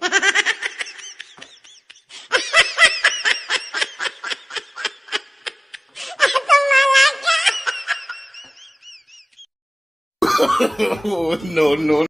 oh, no, no.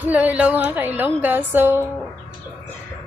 Hello, hello mga kailongga. So,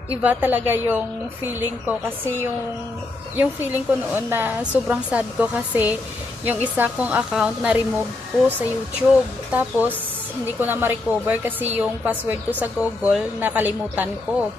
iba talaga yung feeling ko kasi yung yung feeling ko noon na sobrang sad ko kasi yung isa kong account na remove ko sa YouTube. Tapos, hindi ko na ma-recover kasi yung password ko sa Google nakalimutan ko.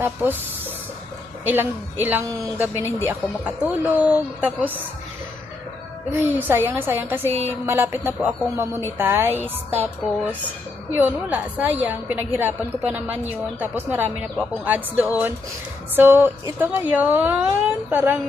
Tapos, ilang ilang gabi na hindi ako makatulog. Tapos, ay, sayang na sayang kasi malapit na po akong mamonetize. Tapos, yun, wala, sayang. Pinaghirapan ko pa naman yun. Tapos, marami na po akong ads doon. So, ito ngayon, parang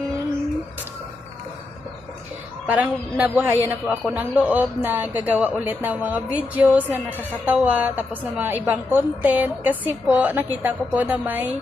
parang nabuhayan na po ako ng loob na gagawa ulit ng mga videos na nakakatawa, tapos ng mga ibang content. Kasi po, nakita ko po na may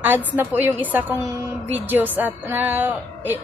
ads na po yung isa kong videos at na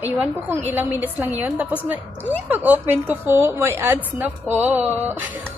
iwan ko kung ilang minutes lang yun tapos may, eh, pag open ko po may ads na po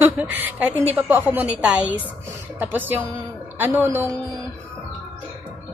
kahit hindi pa po ako monetize tapos yung ano nung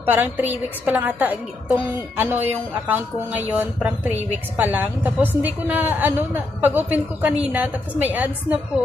parang 3 weeks pa lang ata itong ano yung account ko ngayon parang 3 weeks pa lang. Tapos hindi ko na ano na pag open ko kanina tapos may ads na po.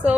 So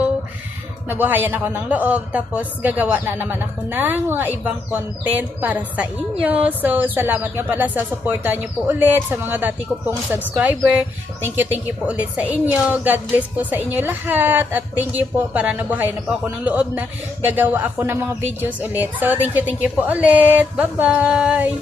nabuhayan ako ng loob tapos gagawa na naman ako ng mga ibang content para sa inyo. So salamat nga pala sa suporta nyo po ulit sa mga dati ko pong subscriber. Thank you thank you po ulit sa inyo. God bless po sa inyo lahat. At thank you po para nabuhayan na po ako ng loob na gagawa ako ng mga videos ulit. So thank you thank you po ulit. Bye bye